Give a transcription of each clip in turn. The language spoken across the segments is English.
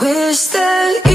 Wish that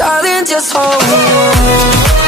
darling, just hold on.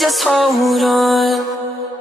just hold on.